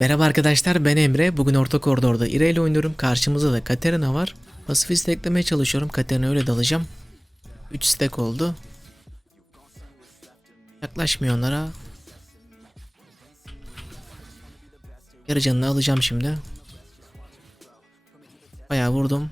Merhaba arkadaşlar ben Emre. Bugün orta koridorda İre ile oynuyorum. Karşımızda da Katerina var. Pasifist eklemeye çalışıyorum. Katerina öyle dalacağım. 3 stack oldu. Yaklaşmıyor onlara. Yarı canını alacağım şimdi. Bayağı vurdum.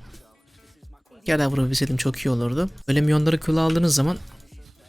Daha vurabilseydim çok iyi olurdu. Böyle milyonları kula aldığınız zaman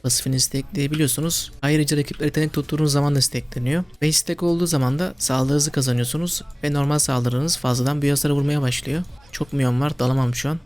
pasifini stackleyebiliyorsunuz. Ayrıca rakipler yetenek tuttuğunuz zaman da stackleniyor. 5 stack olduğu zaman da saldırı kazanıyorsunuz ve normal saldırınız fazladan büyü hasarı vurmaya başlıyor. Çok milyon var dalamam şu an.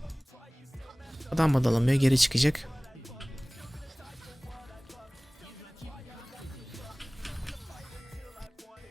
Adam mı dalamıyor geri çıkacak.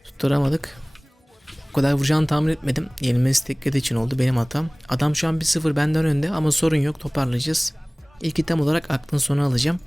Tutturamadık. O kadar vuracağını tahmin etmedim. Yenilmesi teklediği için oldu benim hatam. Adam şu an 1-0 benden önde ama sorun yok toparlayacağız. İlk item olarak aklın sonu alacağım.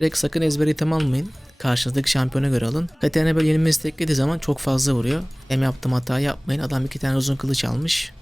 Direkt sakın ezber item almayın. Karşınızdaki şampiyona göre alın. Katerina böyle yenilmesi teklediği zaman çok fazla vuruyor. Hem yaptığım hata yapmayın. Adam iki tane uzun kılıç almış.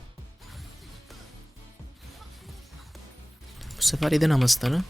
Bu sefer yedin ama stun'ı.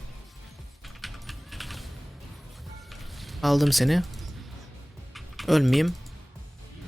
Aldım seni. Ölmeyeyim.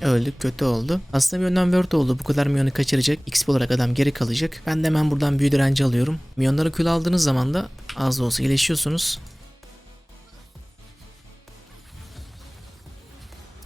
Öldük kötü oldu. Aslında bir yönden word oldu. Bu kadar milyonu kaçıracak. XP olarak adam geri kalacak. Ben de hemen buradan büyü direnci alıyorum. Milyonları kül aldığınız zaman da az da olsa iyileşiyorsunuz.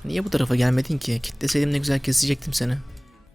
Niye bu tarafa gelmedin ki? Kitleseydim ne güzel kesecektim seni.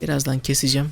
Birazdan keseceğim.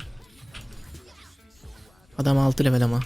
Adam 6 level ama.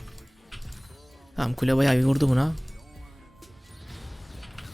Tamam kule bayağı vurdu buna.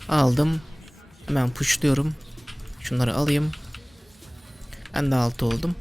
Aldım. Hemen pushluyorum. Şunları alayım. Ben de 6 oldum.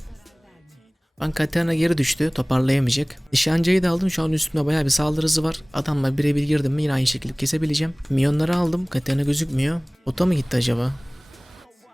Ben Katerina geri düştü. Toparlayamayacak. Nişancıyı da aldım. Şu an üstümde bayağı bir saldırı hızı var. Adamla birebir girdim mi yine aynı şekilde kesebileceğim. Milyonları aldım. Katerina gözükmüyor. Bota mı gitti acaba?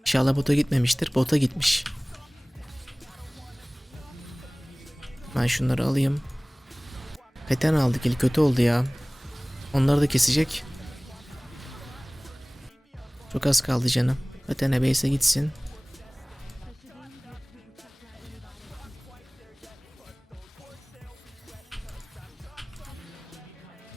İnşallah bota gitmemiştir. Bota gitmiş. Ben şunları alayım. Katerina aldık. El kötü oldu ya. Onları da kesecek. Çok az kaldı canım. Katerina base'e gitsin.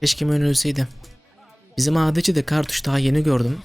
Keşke Mön ölseydi. Bizim ADC de kartuş daha yeni gördüm.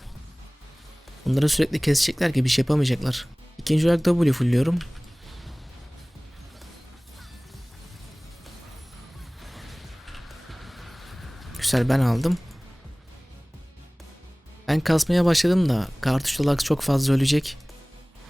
Bunları sürekli kesecekler ki bir şey yapamayacaklar. İkinci olarak W fullliyorum. Güzel ben aldım. Ben kasmaya başladım da kartuş Lux çok fazla ölecek.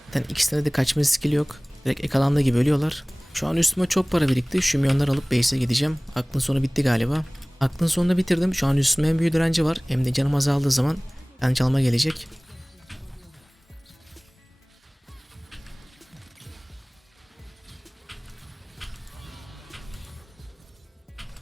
Zaten ikisine de kaçma skill yok. Direkt ekalanda gibi ölüyorlar. Şu an üstüme çok para birikti. Şu milyonları alıp base'e gideceğim. Aklın sonu bitti galiba. Aklın sonunda bitirdim. Şu an üstüme hem büyü direnci var hem de canım azaldığı zaman yani çalma gelecek.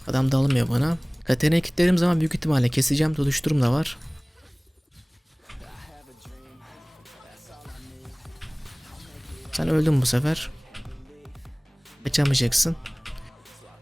Adam da almıyor bana. Katerina'yı kilitlediğim zaman büyük ihtimalle keseceğim. Tutuşturum da var. Sen öldün bu sefer. Kaçamayacaksın.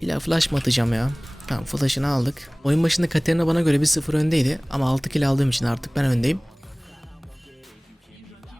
İlla flash mı atacağım ya? Tamam flash'ını aldık. Oyun başında Katerina bana göre bir 0 öndeydi. Ama 6 kill aldığım için artık ben öndeyim.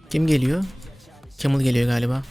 Kim geliyor? Camel geliyor galiba.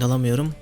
Dalamıyorum.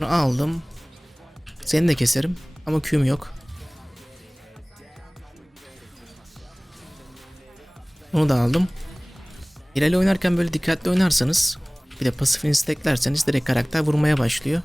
Bunu aldım. Seni de keserim. Ama Q'm yok. Onu da aldım. İlerle oynarken böyle dikkatli oynarsanız bir de pasifini steklerseniz direkt karakter vurmaya başlıyor.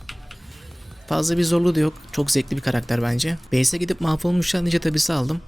Fazla bir zorluğu da yok. Çok zevkli bir karakter bence. Base'e gidip mahvolmuşlar ninja tabisi aldım.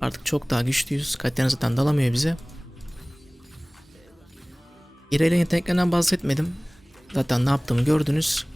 Artık çok daha güçlüyüz. Katerina zaten dalamıyor bize. İreyle yeteneklerinden bahsetmedim. Zaten ne yaptığımı gördünüz.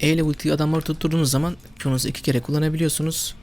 E ile ultiyi adamları tutturduğunuz zaman Q'nuzu iki kere kullanabiliyorsunuz.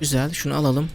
Güzel şunu alalım.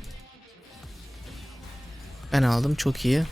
Ben aldım çok iyi.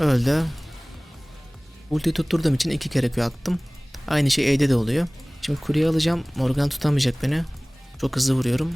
Öldü. Ultiyi tutturduğum için iki kere Q attım. Aynı şey E'de de oluyor. Şimdi kurye alacağım. Morgan tutamayacak beni. Çok hızlı vuruyorum.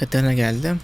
Katerina geldi.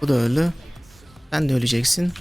Bu da öldü. Sen de öleceksin.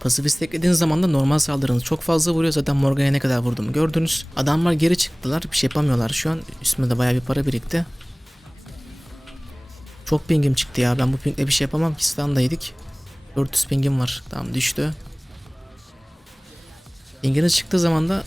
Pasif isteklediğiniz zaman da normal saldırınız çok fazla vuruyor. Zaten Morgan'a ne kadar vurdum gördünüz. Adamlar geri çıktılar. Bir şey yapamıyorlar şu an. Üstümde de bayağı bir para birikti. Çok pingim çıktı ya. Ben bu pingle bir şey yapamam ki. Standaydık. 400 pingim var. Tamam düştü. Pinginiz çıktığı zaman da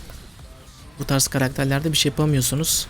bu tarz karakterlerde bir şey yapamıyorsunuz.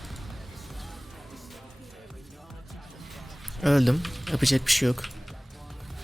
Öldüm. Yapacak bir şey yok.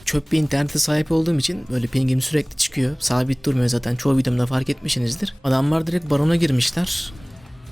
Çöp bir internete sahip olduğum için böyle pingim sürekli çıkıyor. Sabit durmuyor zaten. Çoğu videomda fark etmişsinizdir. Adamlar direkt barona girmişler.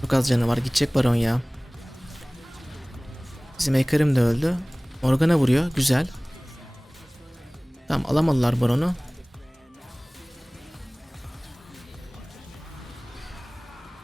Çok az canı var. Gidecek baron ya. Bizim Ekarim de öldü. Morgana vuruyor. Güzel. Tamam alamadılar baronu.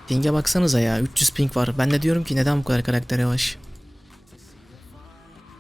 Ping'e baksanıza ya 300 ping var. Ben de diyorum ki neden bu kadar karakter yavaş.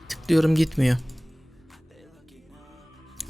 Tıklıyorum gitmiyor.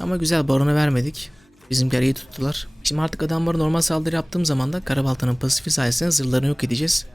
Ama güzel baronu vermedik. Bizimkiler iyi tuttular. Şimdi artık adamlara normal saldırı yaptığım zaman da Karabalta'nın pasifi sayesinde zırhlarını yok edeceğiz.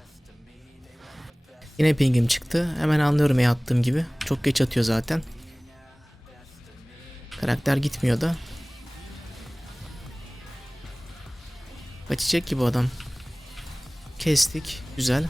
Yine pingim çıktı. Hemen anlıyorum ya attığım gibi. Çok geç atıyor zaten. Karakter gitmiyor da. Kaçacak ki bu adam. Kestik. Güzel.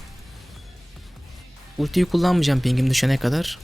Ultiyi kullanmayacağım pingim düşene kadar.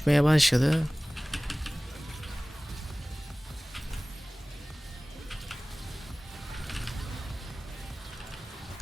Düşmeye başladı.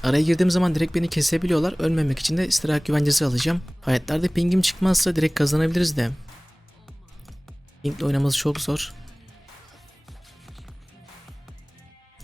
Araya girdiğim zaman direkt beni kesebiliyorlar. Ölmemek için de istirahat güvencesi alacağım. Hayatlerde pingim çıkmazsa direkt kazanabiliriz de. Pingle oynaması çok zor.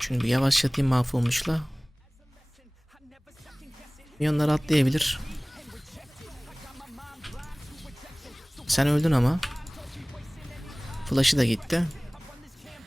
Şunu bir yavaşlatayım mahvolmuşla. Milyonlar atlayabilir. Sen öldün ama. Flash'ı da gitti.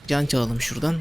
Can çalalım şuradan.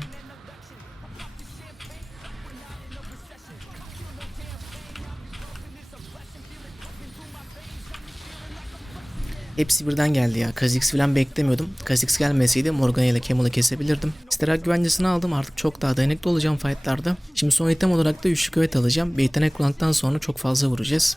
Hepsi birden geldi ya. Kha'Zix falan beklemiyordum. Kha'Zix gelmeseydi Morgana ile Camel'ı kesebilirdim. İsterak güvencesini aldım. Artık çok daha dayanıklı olacağım fightlarda. Şimdi son item olarak da üçlü küvet alacağım. Bir yetenek kullandıktan sonra çok fazla vuracağız.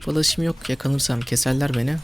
Flash'ım yok. Yakalanırsam keserler beni.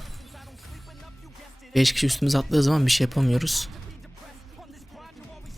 5 kişi üstümüze attığı zaman bir şey yapamıyoruz.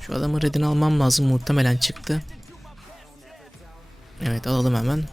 Şu adamı redini almam lazım. Muhtemelen çıktı. Evet alalım hemen.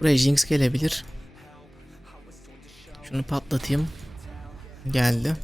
Buraya Jinx gelebilir. Şunu patlatayım. Geldi.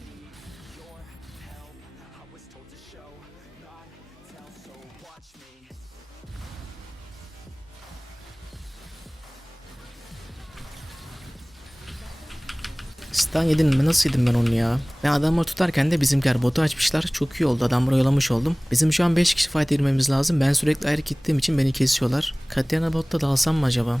Stun yedin mi? Nasıl yedim ben onu ya? Ben adamları tutarken de bizimkiler botu açmışlar. Çok iyi oldu. Adamları oyalamış oldum. Bizim şu an 5 kişi fight girmemiz lazım. Ben sürekli ayrı gittiğim için beni kesiyorlar. Katarina botta da alsam mı acaba?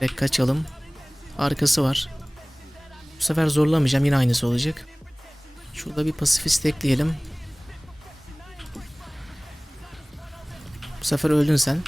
Bek kaçalım. Arkası var. Bu sefer zorlamayacağım. Yine aynısı olacak. Şurada bir pasifist ekleyelim. Sefer öldün sen.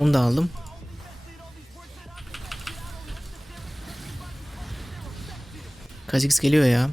Onu da aldım. Kha'Zix geliyor ya.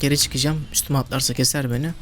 Geri çıkacağım. Üstüme atlarsa keser beni.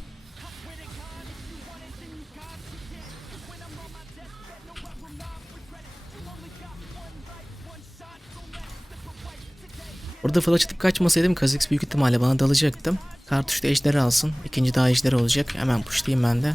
Orada flash atıp kaçmasaydım Kha'Zix büyük ihtimalle bana dalacaktı. Kartuşta ejderi alsın. İkinci daha ejderi olacak. Hemen pushlayayım ben de.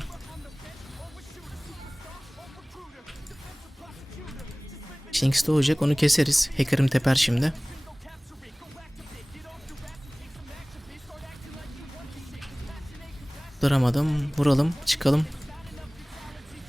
Jinx doğacak onu keseriz. Hacker'ım teper şimdi. Duramadım. Vuralım. Çıkalım.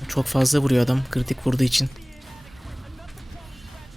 Çok fazla vuruyor adam. Kritik vurduğu için.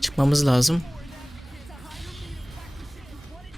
Çıkmamız lazım.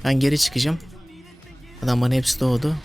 Ben geri çıkacağım. Adam bana hepsi doğdu.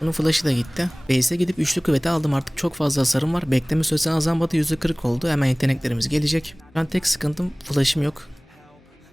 Bunun flash'ı da gitti. Base'e gidip üçlü kuvveti aldım artık çok fazla hasarım var. Bekleme süresi azalmadı %40 oldu. Hemen yeteneklerimiz gelecek. Ben tek sıkıntım flash'ım yok.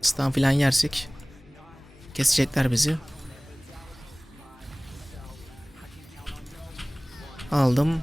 Stun falan yersek kesecekler bizi. Aldım.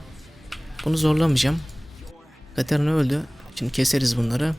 Bunu zorlamayacağım. Katarina öldü. Şimdi keseriz bunları.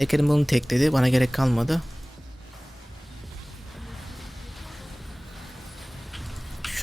Ekerim bunu tekledi. Bana gerek kalmadı.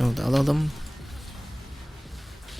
Şunu da alalım.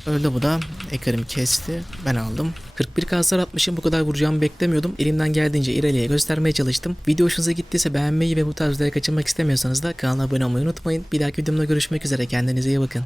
Öldü bu da. Ekerim kesti. Ben aldım. 41 kaslar atmışım. Bu kadar vuracağımı beklemiyordum. Elimden geldiğince ileriye göstermeye çalıştım. Video hoşunuza gittiyse beğenmeyi ve bu tarz videoları kaçırmak istemiyorsanız da kanala abone olmayı unutmayın. Bir dahaki videomda görüşmek üzere. Kendinize iyi bakın.